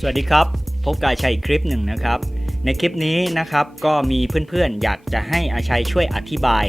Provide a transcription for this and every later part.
สวัสดีครับ พบกับอาชัยคลิปหนึ่งนะครับ ในคลิปนี้นะครับก็มีเพื่อนๆ อยากจะให้อาชัยช่วยอธิบาย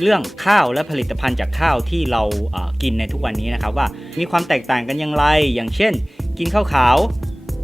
เรื่องข้าวและผลิตภัณฑ์จากข้าวที่เรากินในทุกวันนี้นะครับว่ามีความแตกต่างกันอย่างไร อย่างเช่น กินข้าวขาว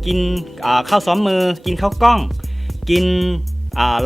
กินข้าวซ้อมมือ กินข้าวกล้อง กิน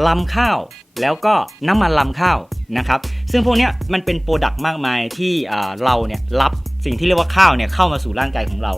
ลำข้าว แล้วก็น้ำมันลำข้าวนะครับ ซึ่งพวกนี้มันเป็นโปรดักต์มากมายที่เราเนี่ยรับ สิ่งที่เรียกว่าข้าวเนี่ยเข้ามาสู่ร่างกายของเรา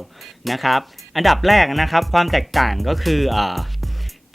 นะครับ อันดับแรกนะครับความแตกต่างก็คืออ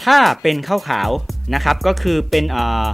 ถ้าเป็นข้าวขาวนะครับก็คือเป็นอ่า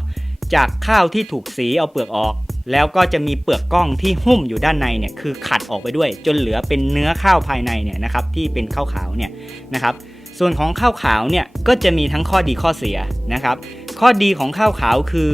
จากข้าวที่ถูกสีเอาเปลือกออก แล้วก็จะมีเปลือกกล้องที่หุ้มอยู่ด้านในเนี่ยคือขัดออกไปด้วย จนเหลือเป็นเนื้อข้าวภายในเนี่ยนะครับที่เป็นข้าวขาวเนี่ยนะครับส่วนของข้าวขาวเนี่ยก็จะมีทั้งข้อดีข้อเสียนะครับ ข้อดีของข้าวขาวคือ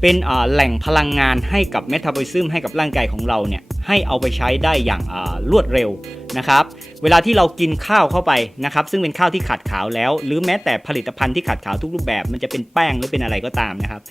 เป็นแหล่งพลังงานให้กับเมตาบอลิซึมให้กับร่างกายของเราเนี่ยให้เอาไปใช้ได้อย่างรวดเร็วนะครับ เวลาที่เรากินข้าวเข้าไปนะครับ ซึ่งเป็นข้าวที่ขัดขาวแล้ว หรือแม้แต่ผลิตภัณฑ์ที่ขัดขาวทุกรูปแบบ มันจะเป็นแป้งหรือเป็นอะไรก็ตามนะครับ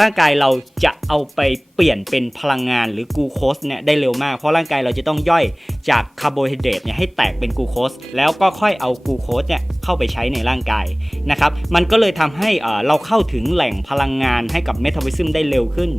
ร่างกายเราจะเอาไปเปลี่ยนเป็นพลังงานหรือกูโคสเนี่ยได้เร็วมาก เพราะร่างกายเราจะต้องย่อยจากคาร์โบไฮเดรตเนี่ยให้แตกเป็นกูโคส แล้วก็ค่อยเอากูโคสเนี่ยเข้าไปใช้ในร่างกายนะครับ มันก็เลยทำให้เอ่อเราเข้าถึงแหล่งพลังงานให้กับเมตาบอลิซึมได้เร็วขึ้น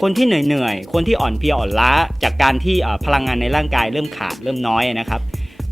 คนที่เหนื่อยๆ คนที่อ่อนเพลียอ่อนล้า จากการที่พลังงานในร่างกายเริ่มขาดเริ่มน้อยนะครับ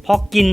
พอกิน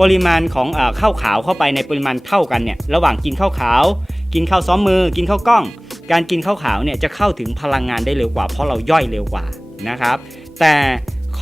ปริมาณของอข้าวขาวเข้าไปในปริมาณเท่ากันเนี่ยระหว่างกินข้าวขาว กินข้าวซ้อมมือ กินข้าวกล้อง การกินข้าวขาวเนี่ยจะเข้าถึงพลังงานได้เร็วกว่า เพราะเราย่อยเร็วกว่านะครับ แต่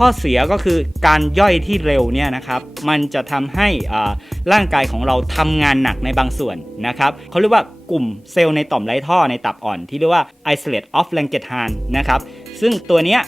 ข้อเสียก็คือการย่อยที่เร็วเนี่ยนะครับมันจะทำให้อ่าร่างกายของเราทำงานหนักในบางส่วนนะครับเขาเรียกว่ากลุ่มเซลล์ในต่อมไรท่อในตับอ่อน ที่เรียกว่า isolate of Langerhans นะครับซึ่งตัวเนี้ย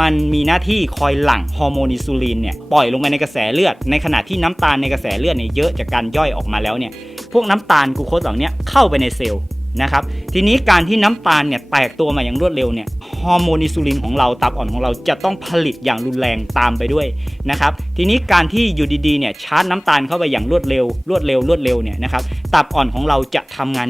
มันมีหน้าที่คอยหลั่งฮอร์โมนอิซูลินเนี่ยปล่อยลงไปในกระแสเลือด ในขณะที่น้ำตาลในกระแสเลือดเนี่ยเยอะจากการย่อยออกมาแล้วเนี่ยพวกน้ำตาลกลูโคสเหล่านี้เข้าไปในเซลล์ นะครับทีนี้การที่น้ำตาลเนี่ยแตกตัวมาอย่างรวดเร็วเนี่ยฮอร์โมนอินซูลินของเราตับอ่อนของเราจะต้องผลิตอย่างรุนแรงตามไปด้วยนะครับทีนี้การที่อยู่ดีๆเนี่ยชาร์จน้ำตาลเข้าไปอย่างรวดเร็ว รวดเร็วรวดเร็วเนี่ยนะครับตับอ่อนของเราจะทำงาน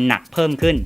หนักเพิ่มขึ้น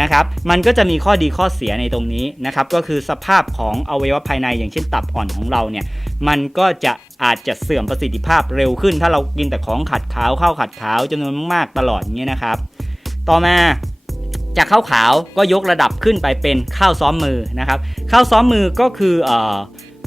นะครับมันก็จะมีข้อดีข้อเสียในตรงนี้นะครับก็คือสภาพของอวัยวะภายในอย่างเช่นตับอ่อนของเราเนี่ยมันก็จะอาจจะเสื่อมประสิทธิภาพเร็วขึ้น ถ้าเรากินแต่ของขัดขาวข้าวขัดขาวจำนวนมากตลอดอย่างเงี้ยนะครับ ต่อมา จากข้าวขาวก็ยกระดับขึ้นไปเป็นข้าวซ้อมมือนะครับ ข้าวซ้อมมือก็คืออ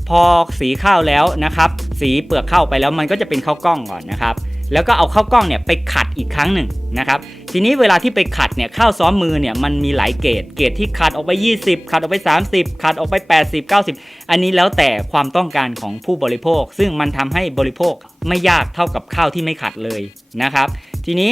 พอสีข้าวแล้วนะครับ สีเปลือกข้าวไปแล้วมันก็จะเป็นข้าวกล้องก่อนนะครับแล้วก็เอาข้าวกล้องเนี่ยไปขัดอีกครั้งหนึ่งนะครับ ทีนี้เวลาที่ไปขัดเนี่ยข้าวซ้อมมือเนี่ยมันมีหลายเกรดเกรดที่ขัดออกไป 20 ขัดออกไป 30 ขัดออกไป 80 90 อันนี้แล้วแต่ความต้องการของผู้บริโภค ซึ่งมันทำให้บริโภคไม่ยากเท่ากับข้าวที่ไม่ขัดเลยนะครับ ทีนี้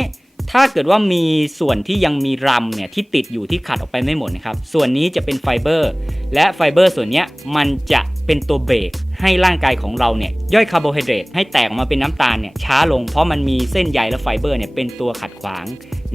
ถ้าเกิดว่ามีส่วนที่ยังมีรำเนี่ยที่ติดอยู่ที่ขัดออกไปไม่หมดนะครับ ส่วนนี้จะเป็นไฟเบอร์ และไฟเบอร์ส่วนนี้มันจะเป็นตัวเบรกให้ร่างกายของเราเนี่ยย่อยคาร์โบไฮเดรตให้แตกออกมาเป็นน้ำตาลเนี่ยช้าลงเพราะมันมีเส้นใยและไฟเบอร์เนี่ยเป็นตัวขัดขวาง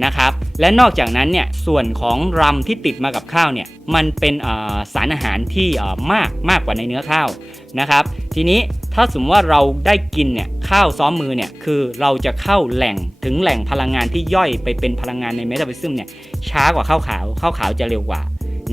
นะครับ และนอกจากนั้นเนี่ยส่วนของรำที่ติดมากับข้าวเนี่ยมันเป็นสารอาหารที่มากมากกว่าในเนื้อข้าวนะครับ ทีนี้ ถ้าสมมติว่าเราได้กินเนี่ยข้าวซ้อมมือเนี่ยคือเราจะเข้าแหล่งถึงแหล่งพลังงานที่ย่อยไปเป็นพลังงานในเมตาบอลิซึมเนี่ยช้ากว่าข้าวขาวข้าวขาวจะเร็วกว่า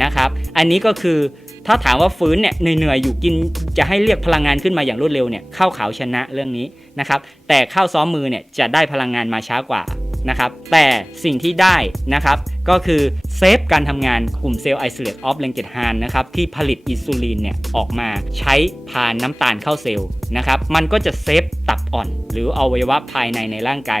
นะครับ อันนี้ก็คือถ้าถามว่าฟื้นเนี่ยเหนื่อยๆอยู่กินจะให้เรียกพลังงานขึ้นมาอย่างรวดเร็วเนี่ยข้าวขาวชนะเรื่องนี้นะครับแต่ข้าวซ้อมมือเนี่ยจะได้พลังงานมาช้ากว่า นะครับ แต่สิ่งที่ได้นะครับ ก็คือเซฟการทำงานกลุ่มเซลล์ไอโซเลตออฟเลงเกตฮานนะครับ ที่ผลิตอินซูลินเนี่ยออกมาใช้พานน้ำตาลเข้าเซลล์นะครับ มันก็จะเซฟตับอ่อน หรืออวัยวะภายในในร่างกาย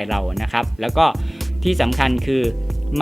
เรานะครับ แล้วก็ที่สำคัญคือ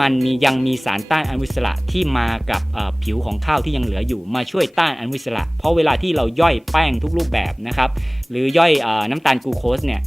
มันมียังมีสารต้านอนุมูลอิสระที่มากับผิวของข้าวที่ยังเหลืออยู่มาช่วยต้านอนุมูลอิสระ เพราะเวลาที่เราย่อยแป้งทุกรูปแบบนะครับ หรือย่อยอน้ำตาลกลูโคสเนี่ย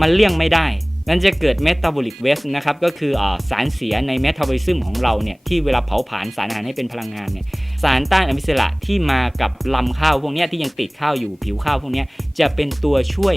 มันเลี่ยงไม่ได้ มันจะเกิดเมตาบอลิกเวสนะครับก็คืออสารเสียในเมตาบอลิซึมของเราเนี่ยที่เวลาเผาผลาญสารอาหารให้เป็นพลังงานเนี่ยสารต้านอนุมูลอิสระที่มากับลำข้าวพวกนี้ที่ยังติดข้าวอยู่ผิวข้าวพวกนี้จะเป็นตัวช่วย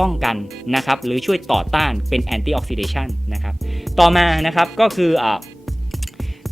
ป้องกันนะครับหรือช่วยต่อต้านเป็นแอนตี้ออกซิเดชันนะครับต่อมานะครับก็คืออ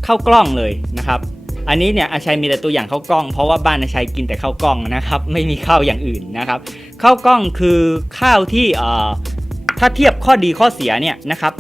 ข้าวกล้องเลยนะครับอันนี้เนี่ยอาชัยมีแต่ตัวอย่างข้าวกล้อง เพราะว่าบ้านอาชัยกินแต่ข้าวกล้องนะครับไม่มีข้าวอย่างอื่นนะครับข้าวกล้องคือข้าวที่ ถ้าเทียบข้อดีข้อเสียเนี่ยนะครับ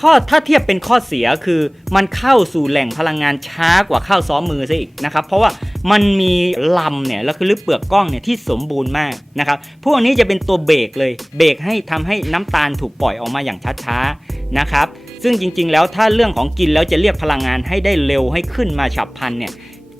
ข้อถ้าเทียบเป็นข้อเสียคือมันเข้าสู่แหล่งพลังงานช้ากว่าข้าวซ้อมมือซะอีกนะครับเพราะว่ามันมีลำเนี่ยแล้วคือลึกเปลือกกล้องเนี่ยที่สมบูรณ์มากนะครับพวกนี้จะเป็นตัวเบรกเลยเบรกให้ทำให้น้ำตาลถูกปล่อยออกมาอย่างช้าๆนะครับซึ่งจริงๆ แล้วถ้าเรื่องของกินแล้วจะเรียกพลังงานให้ได้เร็วให้ขึ้นมาฉับพลันเนี่ย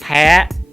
แพ้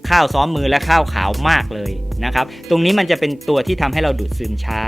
ข้าวซ้อมมือและข้าวขาวมากเลยนะครับตรงนี้มันจะเป็นตัวที่ทำให้เราดูดซึมช้า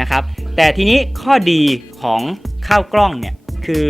นะครับ แต่ทีนี้ข้อดีของข้าวกล้องเนี่ยคือ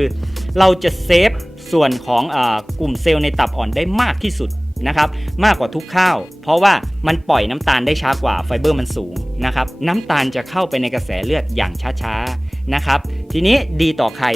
เราจะเซฟส่วนของอกลุ่มเซลล์ในตับอ่อนได้มากที่สุดนะครับมากกว่าทุกข้าว เพราะว่ามันปล่อยน้ำตาลได้ช้ากว่าไฟเบอร์มันสูงนะครับน้ำตาลจะเข้าไปในกระแสเลือดอย่างช้าๆนะครับทีนี้ดีต่อใคร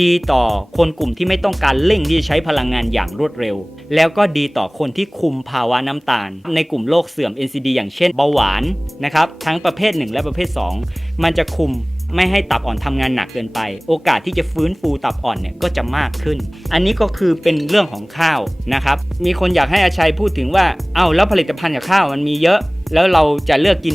ดีต่อคนกลุ่มที่ไม่ต้องการเร่งที่จะใช้พลังงานอย่างรวดเร็ว แล้วก็ดีต่อคนที่คุมภาวะน้ำตาล ในกลุ่มโรคเสื่อม NCD อย่างเช่นเบาหวานนะครับทั้งประเภท 1 และประเภท 2 มันจะคุมไม่ให้ตับอ่อนทำงานหนักเกินไป โอกาสที่จะฟื้นฟูตับอ่อนเนี่ยก็จะมากขึ้น อันนี้ก็คือเป็นเรื่องของข้าวนะครับ มีคนอยากให้อาชัยพูดถึงว่า เอ้าแล้วผลิตภัณฑ์จากข้าวมันมีเยอะ แล้วเราจะเลือกกิน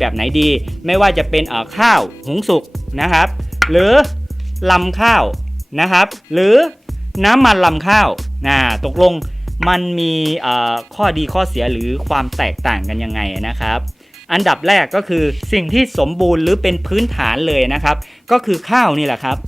แบบไหนดี ไม่ว่าจะเป็นข้าวหุงสุกนะครับ หรือลำข้าวนะครับ หรือน้ำมันลำข้าวนะตกลง มันมีข้อดีข้อเสียหรือความแตกต่างกันยังไงนะครับ อันดับแรกก็คือสิ่งที่สมบูรณ์หรือเป็นพื้นฐานเลยนะครับ ก็คือข้าวนี่แหละครับ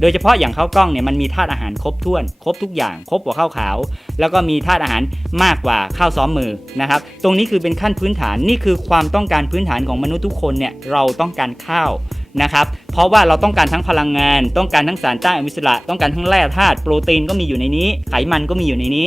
โดยเฉพาะอย่างข้าวกล้องเนี่ยมันมีธาตุอาหารครบถ้วน ครบทุกอย่างครบกว่าข้าวขาว แล้วก็มีธาตุอาหารมากกว่าข้าวซ้อมมือนะครับ ตรงนี้คือเป็นขั้นพื้นฐานนี่คือความต้องการพื้นฐานของมนุษย์ทุกคนเนี่ยเราต้องการข้าว นะครับเพราะว่าเราต้องการทั้งพลังงาน ต้องการทั้งสารต้านอนุมูลอิสระ ต้องการทั้งแร่ธาตุโปรตีนก็มีอยู่ในนี้ ไขมันก็มีอยู่ในนี้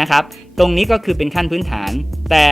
นะครับตรงนี้ก็คือเป็นขั้นพื้นฐาน แต่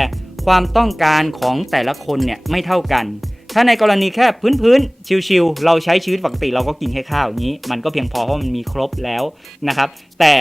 ความต้องการของแต่ละคนเนี่ยไม่เท่ากัน ถ้าในกรณีแค่พื้นๆชิวๆเราใช้ชีวิตปกติเราก็กินแค่ข้าวอย่างนี้ มันก็เพียงพอเพราะมันมีครบแล้วนะครับแต่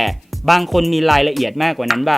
บางคนมีรายละเอียดมากกว่านั้นว่า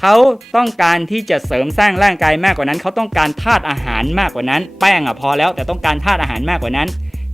เขาต้องการที่จะเสริมสร้างร่างกายมากกว่านั้น เขาต้องการธาตุอาหารมากกว่านั้น แป้งอะพอแล้วแต่ต้องการธาตุอาหารมากกว่านั้น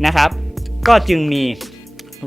นะครับ ก็จึงมี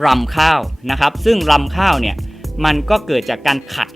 รำข้าวนะครับ ซึ่งรำข้าวเนี่ยมันก็เกิดจากการขัด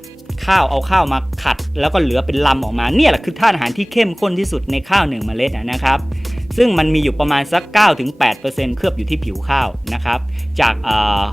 ข้าวเอาข้าวมาขัด แล้วก็เหลือเป็นลำออกมาเนี่ยแหละคือธาตุอาหารที่เข้มข้นที่สุดในข้าวหนึ่งเมล็ดนะครับ ซึ่งมันมีอยู่ประมาณสัก 9-8%เคลือบอยู่ที่ผิวข้าวนะครับ จากเอ่อ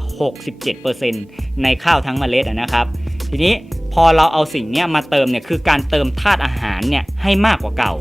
67%ในข้าวทั้งเมล็ดนะครับ ทีนี้ พอเราเอาสิ่งนี้มาเติมเนี่ยคือการเติมธาตุอาหารเนี่ยให้มากกว่าเก่า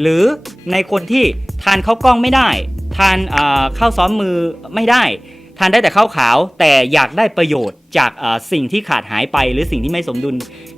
หรือในคนที่ทานข้าวกล้องไม่ได้ ทานข้าวซ้อมมือไม่ได้ ทานได้แต่ข้าวขาว แต่อยากได้ประโยชน์จากสิ่งที่ขาดหายไป หรือสิ่งที่ไม่สมดุล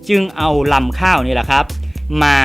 จึงเอาลำข้าวนี่แหละครับ มา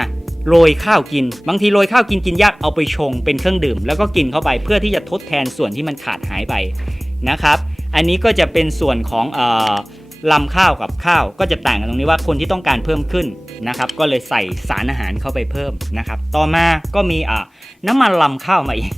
โรยข้าวกิน บางทีโรยข้าวกินกินยากเอาไปชงเป็นเครื่องดื่ม แล้วก็กินเข้าไปเพื่อที่จะทดแทนส่วนที่มันขาดหายไปนะครับ อันนี้ก็จะเป็นส่วนของอ ลำข้าวกับข้าวก็จะต่างกันตรงนี้ว่าคนที่ต้องการเพิ่มขึ้นนะครับก็เลยใส่สารอาหารเข้าไปเพิ่มนะครับต่อมาก็มีอ่าน้ำมันลำข้าวมาอีก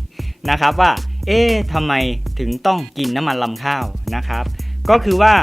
นะครับว่าเอ๊ะทำไมถึงต้องกินน้ำมันลำข้าวนะครับ ก็คือว่า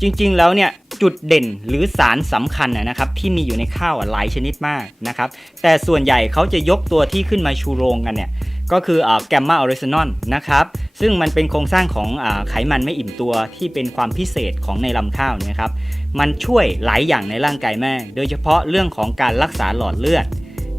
จริงๆแล้วเนี่ย จุดเด่นหรือสารสำคัญนะครับที่มีอยู่ในข้าวหลายชนิดมากนะครับแต่ส่วนใหญ่เขาจะยกตัวที่ขึ้นมาชูโรงกันเนี่ยก็คือแกมมาออริจินอลนะครับซึ่งมันเป็นโครงสร้างของอไขมันไม่อิ่มตัวที่เป็นความพิเศษของในลำข้าวนี่ยครับมันช่วยหลายอย่างในร่างกายแม่ โดยเฉพาะเรื่องของการรักษาหลอดเลือด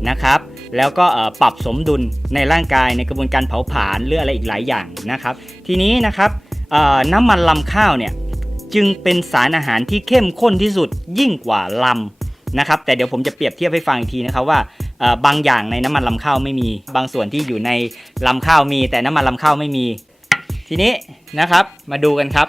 นะครับแล้วก็ปรับสมดุลในร่างกายในกระบวนการเผาผลาญหรืออะไรอีกหลายอย่างนะครับ ทีนี้นะครับน้ำมันลำข้าวเนี่ย จึงเป็นสารอาหารที่เข้มข้นที่สุดยิ่งกว่าลำนะครับแต่เดี๋ยวผมจะเปรียบเทียบให้ฟังอีกทีนะครับว่าบางอย่างในน้ำมันลำข้าวไม่มี บางส่วนที่อยู่ในลำข้าวมี แต่น้ำมันลำข้าวไม่มี ทีนี้นะครับมาดูกันครับ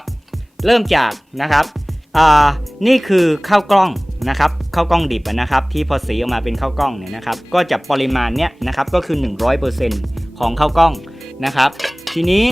เริ่มจากนะครับนี่คือข้าวกล้องนะครับข้าวกล้องดิบนะครับที่พอสีออกมาเป็นข้าวกล้องเนี่ยนะครับก็จะปริมาณเนี้ยนะครับก็คือ 100%ของข้าวกล้องนะครับ ทีนี้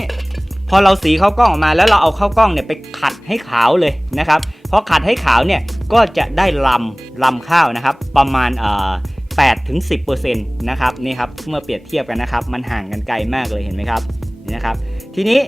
พอเราสีข้าวกล้องออกมาแล้วเราเอาข้าวกล้องเนี่ยไปขัดให้ขาวเลยนะครับพอขัดให้ขาวเนี่ยก็จะได้ลำลำข้าวนะครับ ประมาณเอ่อ8ถึง10%นะครับนี่ครับเมื่อเปรียบเทียบกันนะครับ มันห่างกันไกลมากเลยเห็นไหมครับนี่นะครับ ทีนี้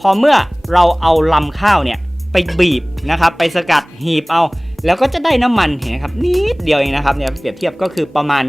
พอเมื่อเราเอาลำข้าวเนี่ยไปบีบนะครับ ไปสกัดหีบเอา แล้วก็จะได้น้ำมันเห็นไหมครับนิดเดียวเองนะครับเนี่ยเปรียบเทียบก็คือประมาณ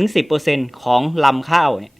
8-10%ของลำข้าวเนี่ย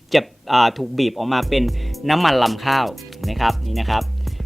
ถูกบีบออกมาเป็นน้ำมันลำข้าวนะครับนี่นะครับ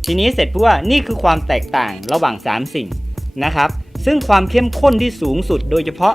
ทีนี้เสร็จปุ๊บว่านี่คือความแตกต่างระหว่าง 3 สิ่งนะครับซึ่งความเข้มข้นที่สูงสุดโดยเฉพาะ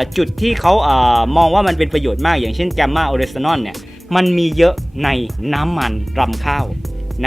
าจุดที่เขาอามองว่ามันเป็นประโยชน์มากอย่างเช่นแกมมาออเรสนอลเนี่ยมันมีเยอะในน้ำมันรำข้าว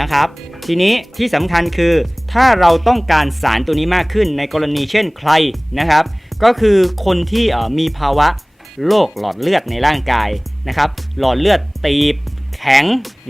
นะครับ ทีนี้ที่สำคัญคือถ้าเราต้องการสารตัวนี้มากขึ้นในกรณีเช่นใครนะครับ ก็คือคนที่มีภาวะโรคหลอดเลือดในร่างกาย นะครับหลอดเลือดตีบแข็ง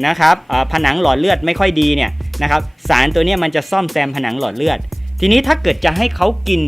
นะครับผนังหลอดเลือดไม่ค่อยดีเนี่ยนะครับสารตัวนี้มันจะซ่อมแซมผนังหลอดเลือด ทีนี้ถ้าเกิดจะให้เขากิน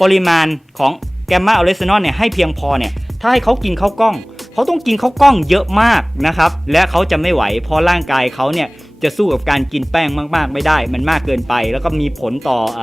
ปริมาณของแกมมาออเรสนอลเนี่ยให้เพียงพอเนี่ยถ้าให้เขากินข้าวกล้องเขาต้องกินข้าวกล้องเยอะมากนะครับและเขาจะไม่ไหวเพราะร่างกายเขาเนี่ยจะสู้กับการกินแป้งมากๆ ไม่ได้ มันมากเกินไป แล้วก็มีผลต่ออ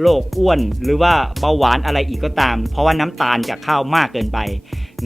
โรคอ้วน หรือว่าเบาหวานอะไรอีกก็ตาม เพราะว่าน้ำตาลจากข้าวมากเกินไป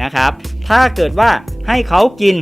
นะครับ ถ้าเกิดว่าให้เขากิน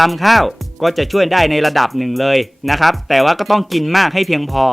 ลำข้าวก็จะช่วยได้ในระดับหนึ่งเลยนะครับ แต่ว่าก็ต้องกินมากให้เพียงพอ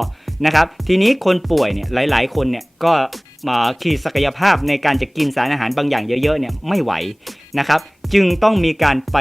นะครับ ทีนี้คนป่วยเนี่ยหลาย ๆ คนเนี่ยก็มาขีดศักยภาพในการจะกินสารอาหารบางอย่างเยอะๆเนี่ยไม่ไหวนะครับ จึงต้องมีการไป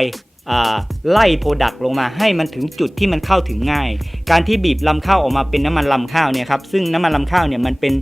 ไล่โปรดักต์ลงมาให้มันถึงจุดที่มันเข้าถึงง่าย การที่บีบลำข้าวออกมาเป็นน้ำมันลำข้าวเนี่ยครับซึ่งน้ำมันลำข้าวเนี่ยมันเป็น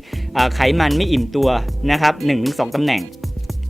ไขมันไม่อิ่มตัวนะครับ1-2ตำแหน่ง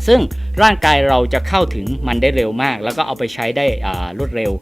ซึ่งร่างกายเราจะเข้าถึงมันได้เร็วมาก แล้วก็เอาไปใช้ได้รวดเร็ว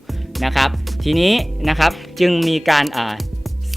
นะครับ ทีนี้นะครับจึงมีการ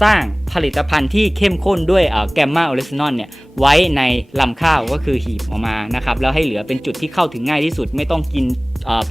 สร้างผลิตภัณฑ์ที่เข้มข้นด้วยแกมมาออริจินอลเนี่ยไว้ในลำข้าวก็คือหีบออกมานะครับแล้วให้เหลือเป็นจุดที่เข้าถึงง่ายที่สุด ไม่ต้องกิน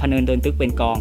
พเนินเดินตึกเป็นกอง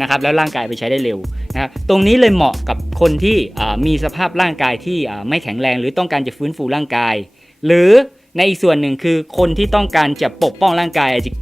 นะครับแล้วร่างกายไปใช้ได้เร็วนะครับตรงนี้เลยเหมาะกับคนที่มีสภาพร่างกายที่ไม่แข็งแรง หรือต้องการจะฟื้นฟูร่างกาย หรือ ในอีกส่วนหนึ่งคือคนที่ต้องการจะปกป้องร่างกายอาจจะ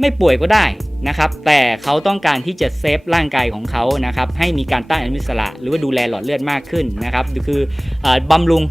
ไม่ป่วยก็ได้นะครับ แต่เขาต้องการที่จะเซฟร่างกายของเขานะครับ ให้มีการต้านอนุมูลอิสระ หรือว่าดูแลหลอดเลือดมากขึ้นนะครับ คืออบำรุง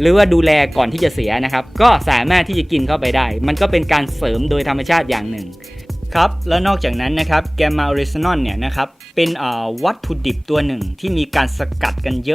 หรือว่าดูแลก่อนที่จะเสียนะครับ ก็สามารถที่จะกินเข้าไปได้ มันก็เป็นการเสริมโดยธรรมชาติอย่างหนึ่งครับ แล้วนอกจากนั้นนะครับแกมมาออริจินอลเนี่ยนะครับ เป็นวัตถุดิบตัวหนึ่งที่มีการสกัดกันเยอะ